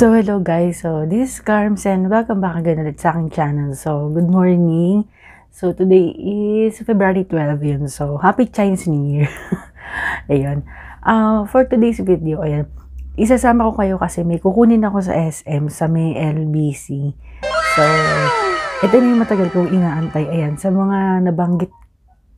So, hello guys. So, this is Carms and welcome back again ulit sa aking channel. So, good morning. So, today is February 12 yun. So, happy Chinese New Year. ayun. Uh, for today's video, ayun. Isasama ko kayo kasi may kukunin ako sa SM sa may LBC. So, ito na yung matagal kong inaantay. Ayan, sa mga nabanggit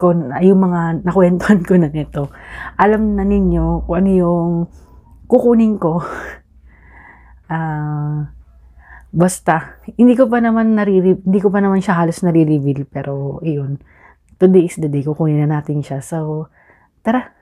ko, yung mga nakwentuhan ko na nito. Alam na ninyo kung ano yung kukunin ko Ah, basta, hindi ko pa naman nariri hindi ko pa naman siya halos nare-reveal, pero iyon. Today is the day, kukunin na natin siya. So, tara!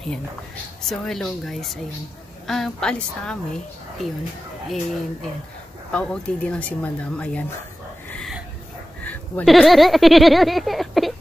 Ayan. So, hello guys. Ayan. Ah, paalis na kami. Ayun. And, ayan. Pa-OTD ng si madam. Ayan. Wala.